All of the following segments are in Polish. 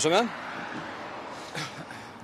什么？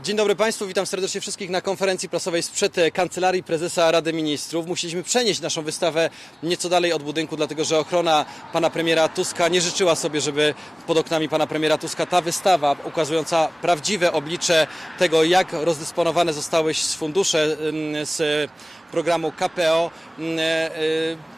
Dzień dobry Państwu, witam serdecznie wszystkich na konferencji prasowej sprzed e, Kancelarii Prezesa Rady Ministrów. Musieliśmy przenieść naszą wystawę nieco dalej od budynku, dlatego że ochrona pana premiera Tuska nie życzyła sobie, żeby pod oknami pana premiera Tuska ta wystawa ukazująca prawdziwe oblicze tego, jak rozdysponowane zostały fundusze z programu KPO e, e,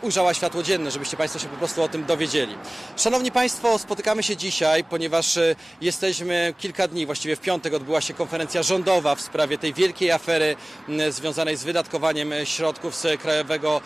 ujrzała światło dzienne, żebyście Państwo się po prostu o tym dowiedzieli. Szanowni Państwo, spotykamy się dzisiaj, ponieważ e, jesteśmy kilka dni, właściwie w piątek odbyła się konferencja rządowa w sprawie tej wielkiej afery związanej z wydatkowaniem e, środków z Krajowego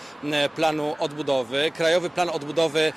Planu Odbudowy. Krajowy Plan Odbudowy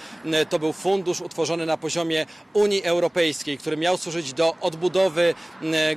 to był fundusz utworzony na poziomie Unii Europejskiej, który miał służyć do odbudowy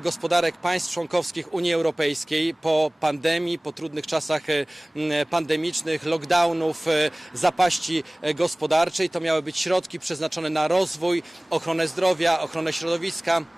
gospodarek państw członkowskich Unii Europejskiej po pandemii, po trudnych czasach e, pandemicznych, lockdownów, e, zapaści gospodarczej. To miały być środki przeznaczone na rozwój, ochronę zdrowia, ochronę środowiska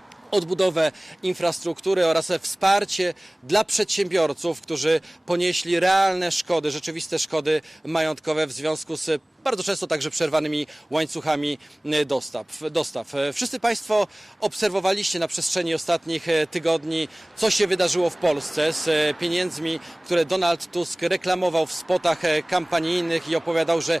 odbudowę infrastruktury oraz wsparcie dla przedsiębiorców, którzy ponieśli realne szkody, rzeczywiste szkody majątkowe w związku z bardzo często także przerwanymi łańcuchami e, dostaw. dostaw. E, Wszyscy Państwo obserwowaliście na przestrzeni ostatnich e, tygodni, co się wydarzyło w Polsce z pieniędzmi, które Donald Tusk reklamował w spotach kampanijnych i opowiadał, że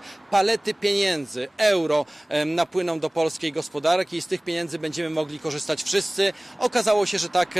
palety pieniędzy, euro napłyną do polskiej gospodarki i z tych pieniędzy będziemy mogli korzystać wszyscy. Okazało się, że tak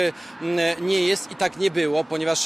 nie jest i tak nie było, ponieważ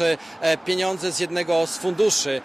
pieniądze z jednego z funduszy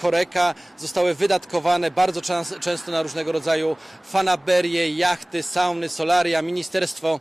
Choreka zostały wydatkowane bardzo czas- często na różnego rodzaju fanaberie, jachty, sauny, solaria, ministerstwo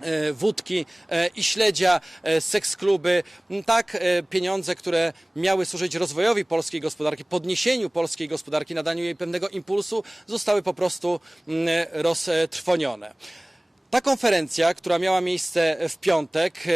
e, wódki e, i śledzia, e, sekskluby. M, Tak, pieniądze, które miały służyć rozwojowi polskiej gospodarki, podniesieniu polskiej gospodarki, nadaniu jej pewnego impulsu, zostały po prostu m, roztrwonione. Ta konferencja, która miała miejsce w piątek e,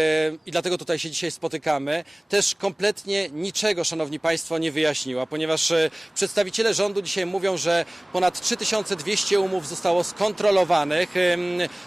i dlatego tutaj się dzisiaj spotykamy, też kompletnie niczego, Szanowni Państwo, nie wyjaśniła, ponieważ e, przedstawiciele rządu dzisiaj mówią, że ponad 3200 umów zostało skontrolowanych,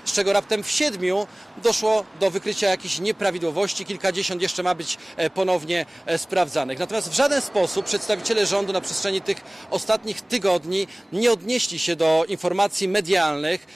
z czego raptem w siedmiu doszło do wykrycia jakichś nieprawidłowości, kilkadziesiąt jeszcze ma być e, ponownie sprawdzanych. Natomiast w żaden sposób przedstawiciele rządu na przestrzeni tych ostatnich tygodni nie odnieśli się do informacji medialnych,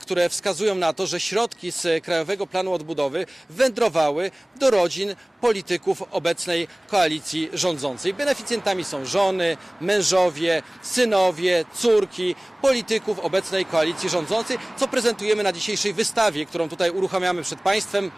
które wskazują na to, że środki z Krajowego Planu Odbudowy wędrowały do rodzin polityków obecnej koalicji rządzącej. Beneficjentami są żony, mężowie, synowie, córki polityków obecnej koalicji rządzącej, co prezentujemy na dzisiejszej wystawie, którą tutaj uruchamiamy przed Państwem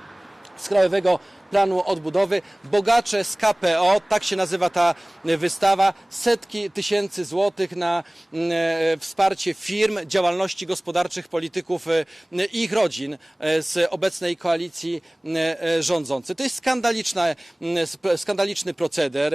z Krajowego Planu Odbudowy. Bogacze z KPO, tak się nazywa ta wystawa. Setki tysięcy złotych na mm, e, wsparcie firm, działalności gospodarczych polityków e, i ich rodzin e, z obecnej koalicji e, rządzącej. To jest skandaliczna, mm, skandaliczny proceder,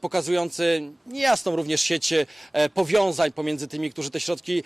pokazujący niejasną również sieć powiązań pomiędzy tymi, którzy te środki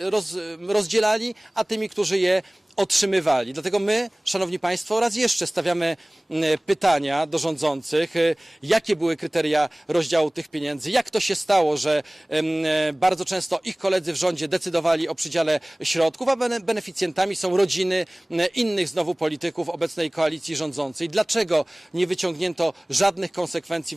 roz, rozdzielali, a tymi, którzy je otrzymywali. Dlatego my, Szanowni Państwo, raz jeszcze stawiamy mm, pytania do rządzących, y, jakie były kryteria rozdziału tych pieniędzy, jak to się stało, że em, e, bardzo często ich koledzy w rządzie decydowali o przydziale środków, a bene- beneficjentami są rodziny m, innych znowu polityków obecnej koalicji rządzącej. Dlaczego nie wyciągnięto żadnych konsekwencji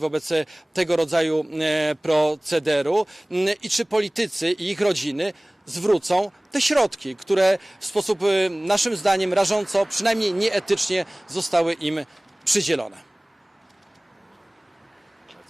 wobec e, tego rodzaju e, procederu Mm, i czy politycy i ich rodziny zwrócą te środki, które w sposób y, naszym zdaniem rażąco, przynajmniej nieetycznie zostały im przydzielone.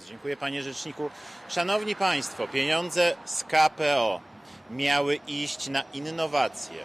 Dziękuję panie rzeczniku. Szanowni państwo, pieniądze z KPO miały iść na innowacje,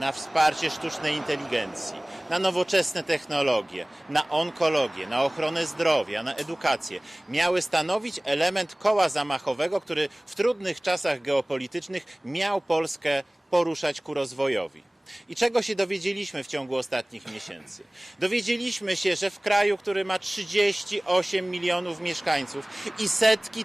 na wsparcie sztucznej inteligencji, na nowoczesne technologie, na onkologię, na ochronę zdrowia, na edukację. Miały stanowić element koła zamachowego, który w trudnych czasach geopolitycznych miał Polskę poruszać ku rozwojowi. I czego się dowiedzieliśmy w ciągu ostatnich miesięcy? Dowiedzieliśmy się, że w kraju, który ma 38 milionów mieszkańców i setki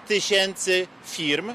tysięcy firm,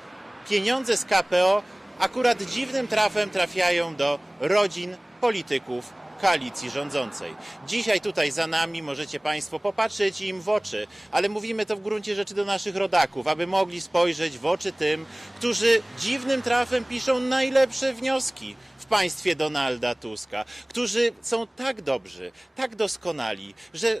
pieniądze z KPO akurat dziwnym trafem trafiają do rodzin polityków koalicji rządzącej. Dzisiaj tutaj za nami możecie Państwo popatrzeć im w oczy, ale mówimy to w gruncie rzeczy do naszych rodaków, aby mogli spojrzeć w oczy tym, którzy dziwnym trafem piszą najlepsze wnioski w państwie Donalda Tuska, którzy są tak dobrzy, tak doskonali, że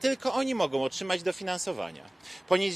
tylko oni mogą otrzymać dofinansowania.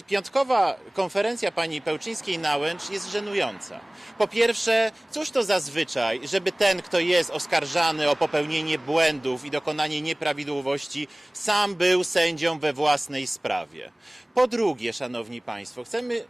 Piątkowa konferencja pani Pełczyńskiej-Nałęcz jest żenująca. Po pierwsze, cóż to zazwyczaj, żeby ten, kto jest oskarżany o popełnienie błędów i dokonanie nieprawidłowości, sam był sędzią we własnej sprawie. Po drugie, szanowni państwo, chcemy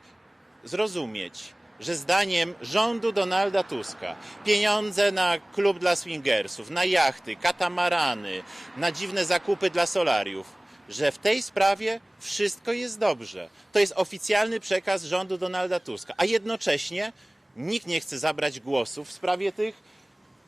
zrozumieć, że zdaniem rządu Donalda Tuska pieniądze na klub dla swingersów, na jachty, katamarany, na dziwne zakupy dla solariów, że w tej sprawie wszystko jest dobrze. To jest oficjalny przekaz rządu Donalda Tuska, a jednocześnie nikt nie chce zabrać głosu w sprawie tych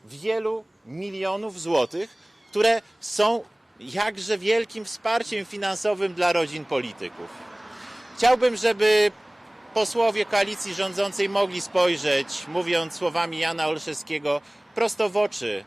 wielu milionów złotych, które są jakże wielkim wsparciem finansowym dla rodzin polityków. Chciałbym, żeby posłowie koalicji rządzącej mogli spojrzeć, mówiąc słowami Jana Olszewskiego, prosto w oczy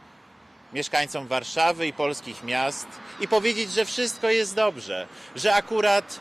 mieszkańcom Warszawy i polskich miast i powiedzieć, że wszystko jest dobrze, że akurat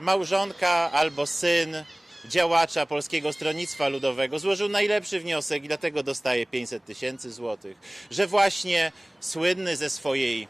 małżonka albo syn działacza Polskiego Stronnictwa Ludowego złożył najlepszy wniosek i dlatego dostaje 500 tysięcy złotych, że właśnie słynny ze swojej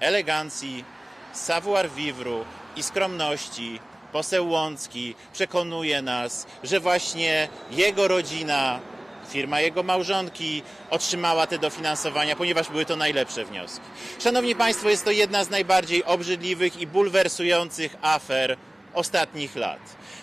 elegancji, savoir vivre i skromności poseł Łącki przekonuje nas, że właśnie jego rodzina, firma jego małżonki otrzymała te dofinansowania, ponieważ były to najlepsze wnioski. Szanowni Państwo, jest to jedna z najbardziej obrzydliwych i bulwersujących afer ostatnich lat.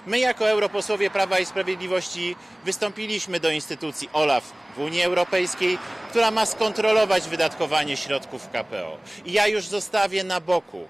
My jako europosłowie Prawa i Sprawiedliwości wystąpiliśmy do instytucji OLAF w Unii Europejskiej, która ma skontrolować wydatkowanie środków KPO. I ja już zostawię na boku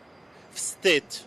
wstyd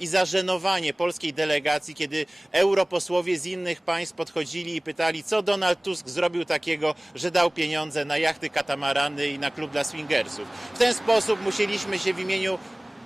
i zażenowanie polskiej delegacji, kiedy europosłowie z innych państw podchodzili i pytali, co Donald Tusk zrobił takiego, że dał pieniądze na jachty, katamarany i na klub dla swingersów. W ten sposób musieliśmy się w imieniu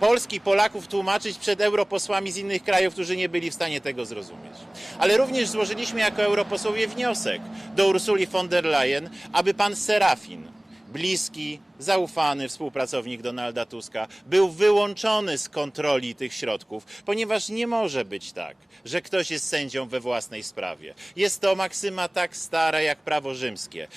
Polski, Polaków tłumaczyć przed europosłami z innych krajów, którzy nie byli w stanie tego zrozumieć. Ale również złożyliśmy jako europosłowie wniosek do Ursuli von der Leyen, aby pan Serafin, bliski, zaufany współpracownik Donalda Tuska, był wyłączony z kontroli tych środków, ponieważ nie może być tak, że ktoś jest sędzią we własnej sprawie. Jest to maksyma tak stara jak prawo rzymskie.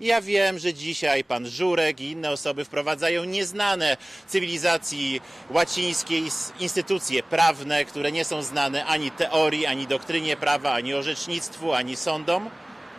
Ja wiem, że dzisiaj pan Żurek i inne osoby wprowadzają nieznane cywilizacji łacińskiej instytucje prawne, które nie są znane ani teorii, ani doktrynie prawa, ani orzecznictwu, ani sądom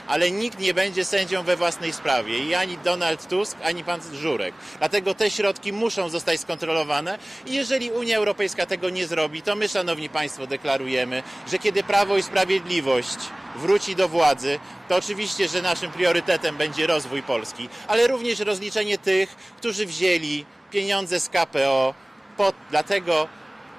ale nikt nie będzie sędzią we własnej sprawie i ani Donald Tusk, ani pan Żurek. Dlatego te środki muszą zostać skontrolowane i jeżeli Unia Europejska tego nie zrobi, to my, szanowni państwo, deklarujemy, że kiedy Prawo i Sprawiedliwość wróci do władzy, to oczywiście, że naszym priorytetem będzie rozwój Polski, ale również rozliczenie tych, którzy wzięli pieniądze z KPO pod, dlatego,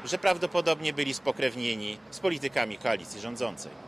że prawdopodobnie byli spokrewnieni z politykami koalicji rządzącej.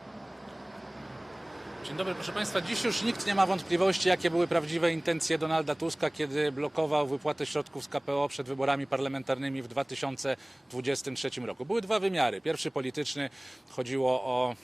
Dzień dobry, proszę Państwa. Dziś już nikt nie ma wątpliwości, jakie były prawdziwe intencje Donalda Tuska, kiedy blokował wypłatę środków z KPO przed wyborami parlamentarnymi w 2023 roku. Były dwa wymiary. Pierwszy polityczny chodziło o.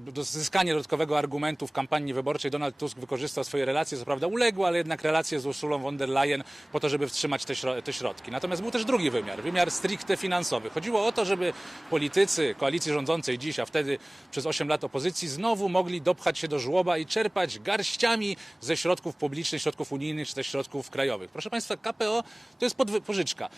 do zyskanie dodatkowego argumentu w kampanii wyborczej Donald Tusk wykorzystał swoje relacje, co prawda uległe, ale jednak relacje z Ursulą von der Leyen po to, żeby wstrzymać te, te środki. Natomiast był też drugi wymiar, wymiar stricte finansowy. Chodziło o to, żeby politycy koalicji rządzącej dziś, a wtedy przez 8 lat opozycji, znowu mogli dopchać się do żłoba i czerpać garściami ze środków publicznych, środków unijnych czy też środków krajowych. Proszę Państwa, KPO to jest pożyczka.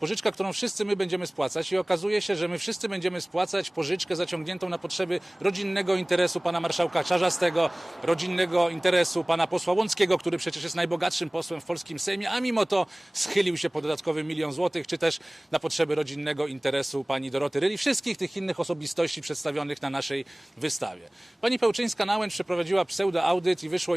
Pożyczka, którą wszyscy my będziemy spłacać i okazuje się, że my wszyscy będziemy spłacać pożyczkę zaciągniętą na potrzeby rodzinnego interesu pana marszałka Czarzastego, rodzinnego interesu pana posła Łąckiego, który przecież jest najbogatszym posłem w polskim Sejmie, a mimo to schylił się po dodatkowy milion złotych, czy też na potrzeby rodzinnego interesu pani Doroty Ryli, wszystkich tych innych osobistości przedstawionych na naszej wystawie. Pani Pełczyńska-Nałęcz przeprowadziła pseudo-audyt i wyszło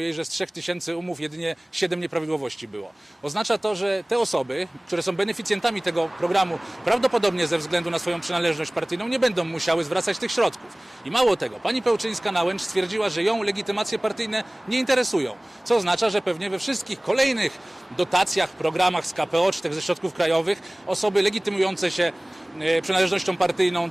jej, że z 3000 umów jedynie 7 nieprawidłowości było. Oznacza to, że te osoby, które są beneficjentami tego programu, prawdopodobnie ze względu na swoją przynależność partyjną, nie będą musiały zwracać tych środków. I mało tego, pani Pełczyńska-Nałęcz stwierdziła, że ją legitymacje partyjne nie interesują, co oznacza, że pewnie we wszystkich kolejnych dotacjach, programach z KPO czy też ze środków krajowych osoby legitymujące się e, przynależnością partyjną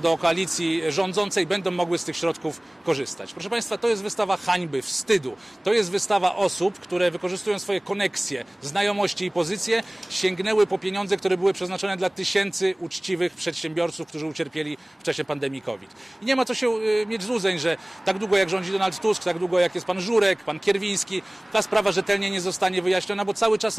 do koalicji rządzącej, będą mogły z tych środków korzystać. Proszę Państwa, to jest wystawa hańby, wstydu. To jest wystawa osób, które wykorzystują swoje koneksje, znajomości i pozycje, sięgnęły po pieniądze, które były przeznaczone dla tysięcy uczciwych przedsiębiorców, którzy ucierpieli w czasie pandemii COVID. I nie ma co się e, mieć złudzeń, że tak długo jak rządzi Donald Tusk, tak długo jak jest pan Żurek, pan Kierwiński, ta sprawa rzetelnie nie zostanie wyjaśniona, bo cały czas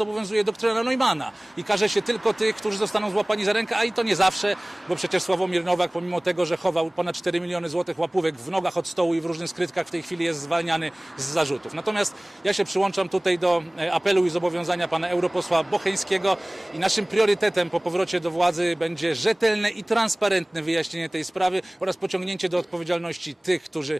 obowiązuje doktryna Neumana i karze się tylko tych, którzy zostaną złapani za rękę, a i to nie zawsze, bo przecież Sławomir Nowak, pomimo tego, że chował ponad 4 miliony złotych łapówek w nogach od stołu i w różnych skrytkach, w tej chwili jest zwalniany z zarzutów. Natomiast ja się przyłączam tutaj do e, apelu i zobowiązania pana europosła Bocheńskiego i naszym priorytetem po powrocie do władzy będzie rzetelne i transparentne wyjaśnienie tej sprawy oraz pociągnięcie do odpowiedzialności tych, którzy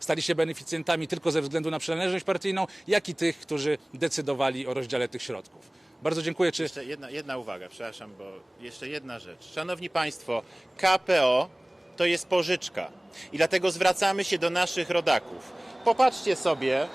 stali się beneficjentami tylko ze względu na przynależność partyjną, jak i tych, którzy decydowali o rozdziale tych środków. Bardzo dziękuję. Czy Jeszcze jedna, jedna uwaga, przepraszam, bo jeszcze jedna rzecz. Szanowni Państwo, KPO to jest pożyczka i dlatego zwracamy się do naszych rodaków. Popatrzcie sobie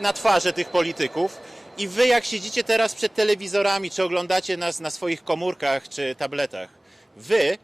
na twarze tych polityków i wy jak siedzicie teraz przed telewizorami, czy oglądacie nas na swoich komórkach czy tabletach, wy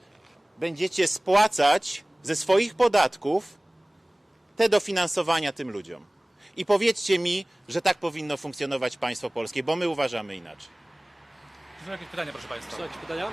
będziecie spłacać ze swoich podatków te dofinansowania tym ludziom. I powiedzcie mi, że tak powinno funkcjonować państwo polskie, bo my uważamy inaczej. są jakieś pytania, proszę Państwa? Są jakieś pytania? E,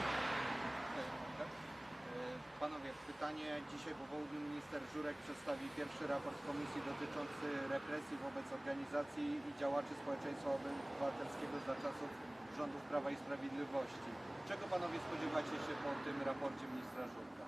Panowie, pytanie. Dzisiaj po południu minister Żurek przedstawi pierwszy raport komisji dotyczący represji wobec organizacji i działaczy społeczeństwa obywatelskiego za czasów rządów Prawa i Sprawiedliwości. Czego panowie spodziewacie się po tym raporcie ministra Żurka?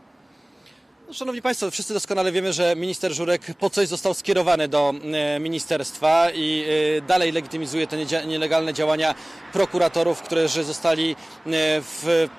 No, Szanowni Państwo, wszyscy doskonale wiemy, że minister Żurek po coś został skierowany do e, ministerstwa i e, dalej legitymizuje te nielegalne działania prokuratorów, którzy zostali e, w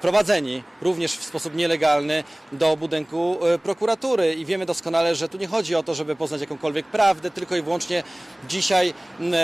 wprowadzeni również w sposób nielegalny do budynku e, prokuratury i wiemy doskonale, że tu nie chodzi o to, żeby poznać jakąkolwiek prawdę, tylko i wyłącznie dzisiaj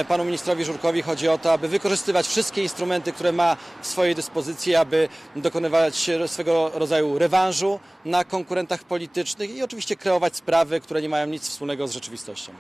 panu ministrowi Żurkowi chodzi o to, aby wykorzystywać wszystkie instrumenty, które ma w swojej dyspozycji, aby dokonywać swego rodzaju rewanżu na konkurentach politycznych i oczywiście kreować sprawy, które nie mają nic wspólnego z rzeczywistością.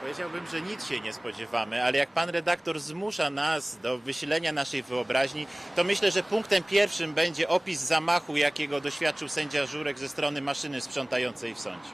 Powiedziałbym, że nic się nie spodziewamy, ale jak pan redaktor zmusza nas do wysilenia naszej wyobraźni, to myślę, że punktem pierwszym będzie opis zamachu, jakiego doświadczył sędzia Żurek ze strony maszyny sprzątającej w sądzie.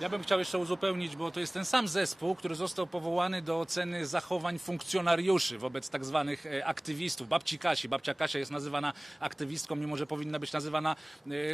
Ja bym chciał jeszcze uzupełnić, bo to jest ten sam zespół, który został powołany do oceny zachowań funkcjonariuszy wobec tak zwanych e, aktywistów. Babci Kasi. Babcia Kasia jest nazywana aktywistką, mimo że powinna być nazywana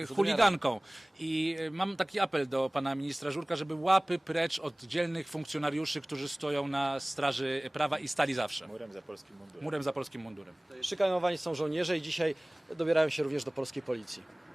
e, chuliganką. I e, mam taki apel do pana ministra Żurka, żeby łapy precz od dzielnych funkcjonariuszy, którzy stoją na straży prawa i stali zawsze. Murem za polskim mundurem. Murem za polskim mundurem. Szykanowani są żołnierze i dzisiaj dobierają się również do polskiej policji.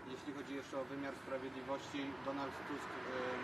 O wymiar sprawiedliwości, Donald Tusk e,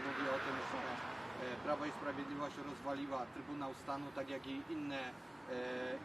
mówi o tym, że e, Prawo i Sprawiedliwość rozwaliła Trybunał Stanu, tak jak i inne e,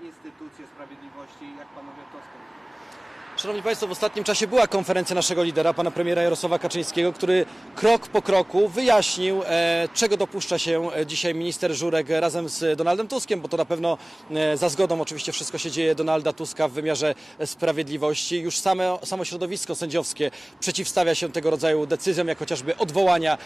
instytucje sprawiedliwości. Jak panowie to skomentują? Szanowni Państwo, w ostatnim czasie była konferencja naszego lidera, pana premiera Jarosława Kaczyńskiego, który krok po kroku wyjaśnił, e, czego dopuszcza się e, dzisiaj minister Żurek razem z Donaldem Tuskiem, bo to na pewno e, za zgodą oczywiście wszystko się dzieje Donalda Tuska w wymiarze sprawiedliwości. Już same, samo środowisko sędziowskie przeciwstawia się tego rodzaju decyzjom, jak chociażby odwołania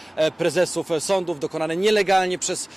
prezesów sądów dokonane nielegalnie przez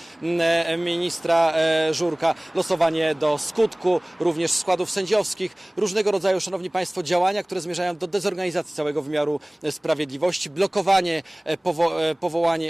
ministra Żurka, losowanie do skutku, również składów sędziowskich, różnego rodzaju, szanowni państwo, działania, które zmierzają do dezorganizacji całego wymiaru e, sprawiedliwości, blokowanie e, powo e, powołań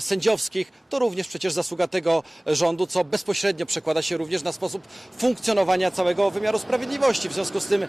sędziowskich, to również przecież zasługa tego rządu, co bezpośrednio przekłada się również na sposób funkcjonowania całego wymiaru sprawiedliwości. W związku z tym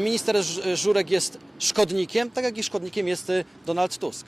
minister Żurek jest szkodnikiem, tak jak i szkodnikiem jest Donald Tusk.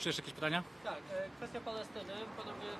Czy jeszcze jakieś pytania? Tak, kwestia Palestyny. Panowie,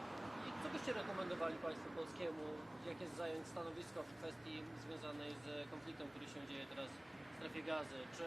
i co byście rekomendowali państwu stanowisko w kwestii związanej z konfliktem, który się dzieje teraz w strefie gazy? Czy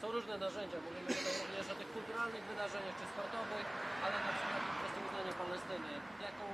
są różne narzędzia, mówimy tutaj również o tych kulturalnych wydarzeniach czy sportowych, ale na przykład w kwestii uznania Palestyny. Jaką,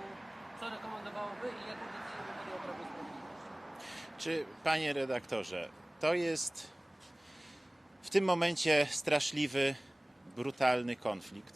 co rekomendowałoby i jaką decyzję by podjął Prawo i Sprawiedliwość? Czy, panie redaktorze, to jest w tym momencie straszliwy, brutalny konflikt,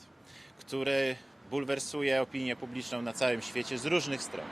który bulwersuje opinię publiczną na całym świecie z różnych stron.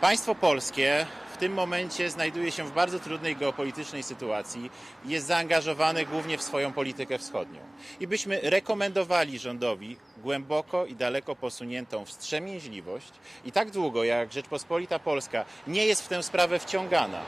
Państwo polskie w tym momencie znajduje się w bardzo trudnej geopolitycznej sytuacji i jest zaangażowane głównie w swoją politykę wschodnią. I byśmy rekomendowali rządowi głęboko i daleko posuniętą wstrzemięźliwość i tak długo jak Rzeczpospolita Polska nie jest w tę sprawę wciągana,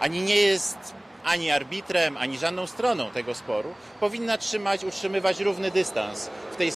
ani nie jest ani arbitrem, ani żadną stroną tego sporu, powinna trzymać, utrzymywać równy dystans w tej